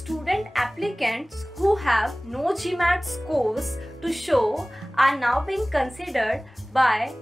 student applicants who have no GMAT scores to show are now being considered by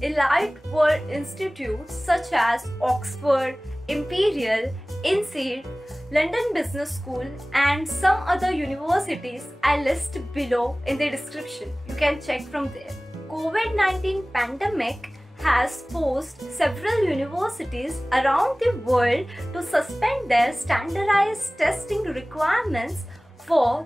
elite world institutes such as Oxford, Imperial, INSEAD, London Business School and some other universities I list below in the description. You can check from there. COVID-19 pandemic has forced several universities around the world to suspend their standardized testing requirements for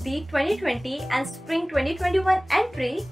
the 2020 and spring 2021 entry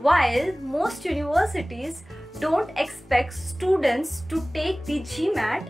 while most universities don't expect students to take the GMAT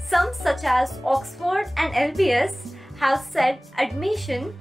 some such as Oxford and LBS have said admission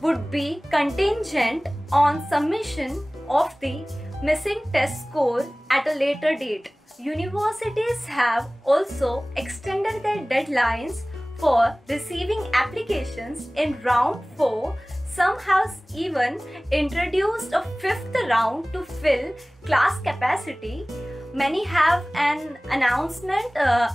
would be contingent on submission of the missing test score at a later date. Universities have also extended their deadlines for receiving applications in round 4. Some have even introduced a fifth round to fill class capacity many have an announcement uh,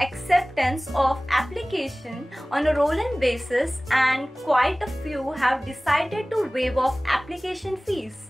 acceptance of application on a roll-in basis and quite a few have decided to waive off application fees.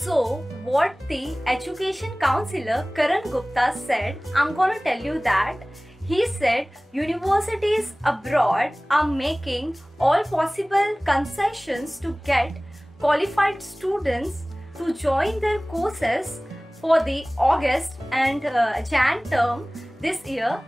So what the education counselor Karan Gupta said, I'm gonna tell you that. He said universities abroad are making all possible concessions to get qualified students to join their courses for the August and uh, Jan term this year,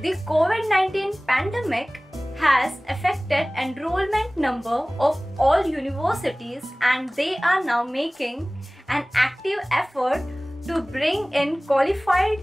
the COVID-19 pandemic has affected enrollment number of all universities and they are now making an active effort to bring in qualified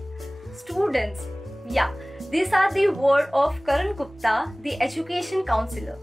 students. Yeah, these are the words of Karan Gupta, the education counselor.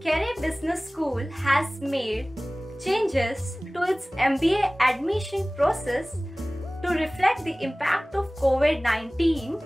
Carey Business School has made changes to its MBA admission process to reflect the impact of COVID 19,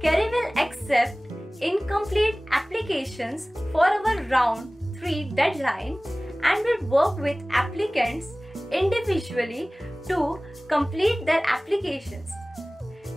Carey will accept incomplete applications for our round 3 deadline and will work with applicants individually to complete their applications.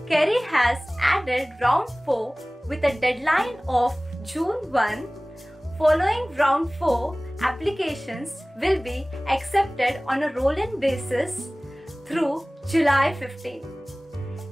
Carey has added round 4 with a deadline of June 1. Following round 4, applications will be accepted on a roll-in basis through July 15.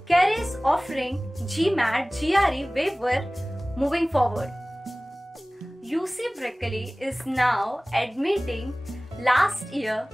Carey is offering GMAT GRE waiver moving forward. UC Berkeley is now admitting last year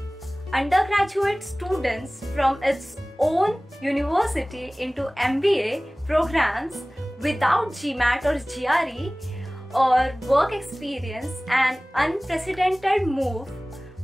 undergraduate students from its own university into MBA programs without GMAT or GRE or work experience an unprecedented move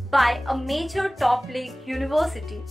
by a major top league university.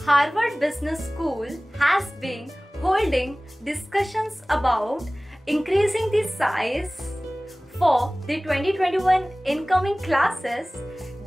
Harvard Business School has been holding discussions about increasing the size for the 2021 incoming classes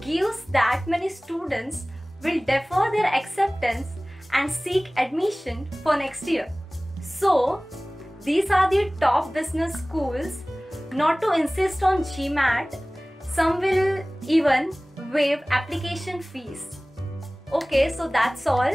gives that many students will defer their acceptance and seek admission for next year. So, these are the top business schools not to insist on GMAT, some will even waive application fees. Okay, so that's all.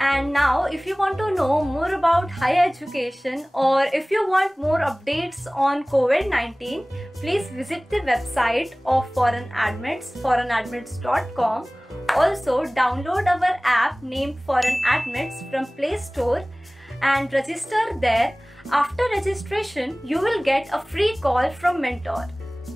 And now, if you want to know more about higher education or if you want more updates on COVID 19, please visit the website of Foreign Admits, foreignadmits.com. Also, download our app named Foreign Admits from Play Store and register there after registration, you will get a free call from Mentor.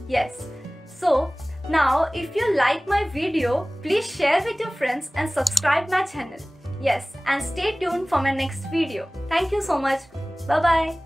Yes. So, now if you like my video, please share with your friends and subscribe my channel. Yes, and stay tuned for my next video. Thank you so much. Bye-bye.